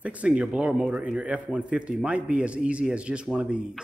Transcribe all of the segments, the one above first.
Fixing your blower motor in your F-150 might be as easy as just one of these.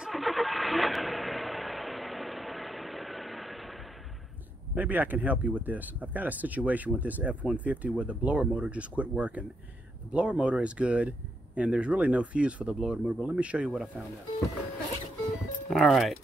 Maybe I can help you with this. I've got a situation with this F-150 where the blower motor just quit working. The blower motor is good and there's really no fuse for the blower motor, but let me show you what I found out. All right,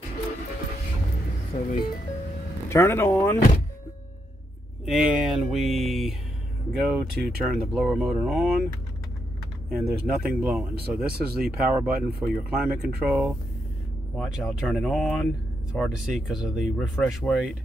so we turn it on and we go to turn the blower motor on and there's nothing blowing. So this is the power button for your climate control. Watch, I'll turn it on. It's hard to see because of the refresh rate,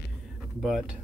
but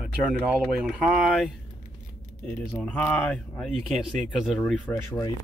I turned it all the way on high. It is on high. You can't see it because of the refresh rate.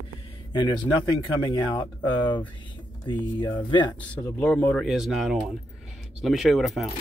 And there's nothing coming out of the uh, vents. So the blower motor is not on. So let me show you what I found.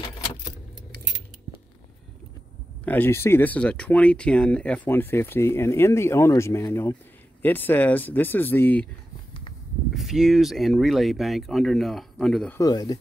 As you see, this is a 2010 F-150, and in the owner's manual, it says this is the fuse and relay bank under the, under the hood.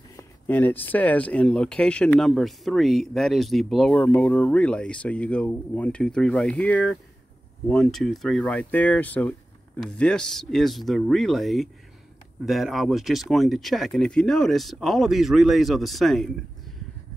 And it says in location number three that is the blower motor relay. So you go one two three right here one two three right there. So this is the relay that I was just going to check. And if you notice all of these relays are the same.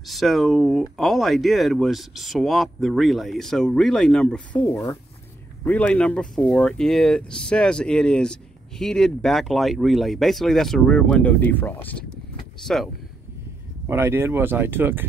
So all I did was swap the relay. So relay number four relay number four it says it is heated backlight relay. Basically that's a rear window defrost. So what I did was I took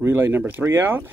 relay number three out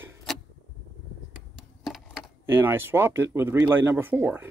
and I swapped it with relay number four.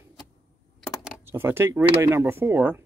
So if I take relay number four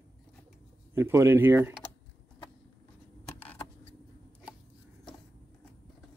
and put in here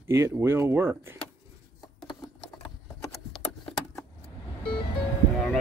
it will work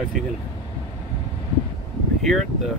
if you can hear it. The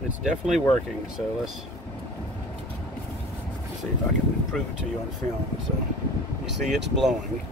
It's definitely working. So let's see if I can prove it to you on film. So you see it's blowing.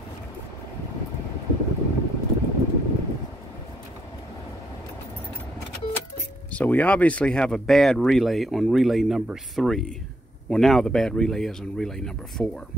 So we obviously have a bad relay on relay number three. Well, now the bad relay is on relay number four.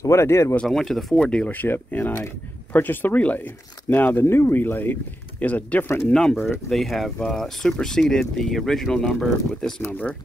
So what I did was I went to the Ford dealership and I purchased the relay. Now the new relay is a different number. They have uh, superseded the original number with this number.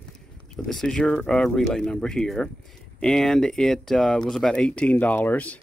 So this is your uh, relay number here. And it uh, was about $18.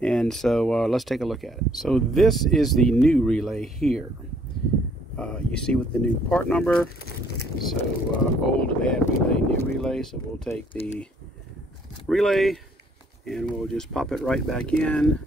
And so uh, let's take a look at it. So this is the new relay here. Uh, you see with the new part number. So uh, old bad relay, new relay. So we'll take the relay and we'll just pop it right back in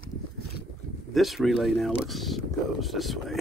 this relay now looks goes this way.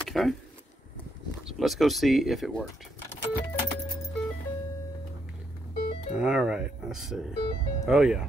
Okay. So let's go see if it worked. All right, let's see. Oh yeah.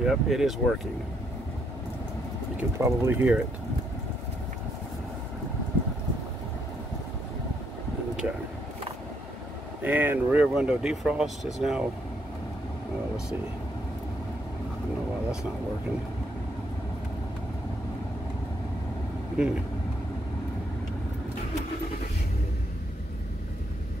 Yep, it is working. You can probably hear it. Okay. And rear window defrost is now, well, let's see don't know why that's not working. Hmm.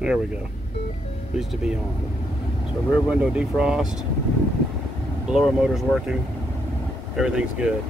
There we go. Needs to be on. So rear window defrost, blower motor's working, everything's good.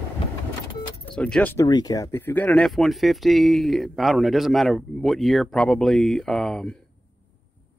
So just the recap, if you've got an F-150, I don't know, it doesn't matter what year, probably um,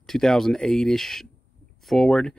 2008-ish forward,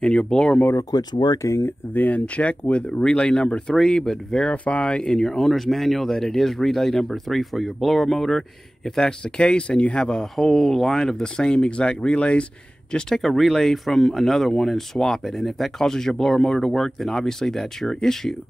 and your blower motor quits working, then check with relay number three, but verify in your owner's manual that it is relay number three for your blower motor. If that's the case and you have a whole line of the same exact relays, just take a relay from another one and swap it. And if that causes your blower motor to work, then obviously that's your issue.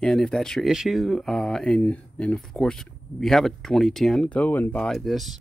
And if that's your issue, uh, and, and of course you have a 2010, go and buy this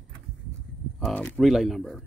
uh, relay number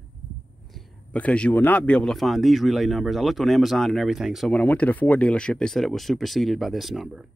because you will not be able to find these relay numbers. I looked on Amazon and everything. So when I went to the Ford dealership, they said it was superseded by this number.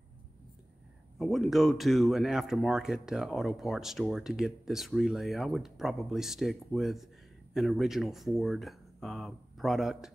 I wouldn't go to an aftermarket uh, auto parts store to get this relay. I would probably stick with an original Ford uh, product.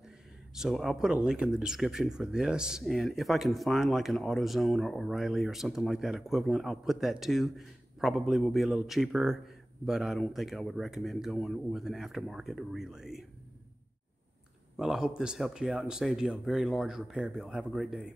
So I'll put a link in the description for this. And if I can find like an AutoZone or O'Reilly or something like that equivalent, I'll put that too. Probably will be a little cheaper, but I don't think I would recommend going with an aftermarket relay. Well, I hope this helped you out and saved you a very large repair bill. Have a great day.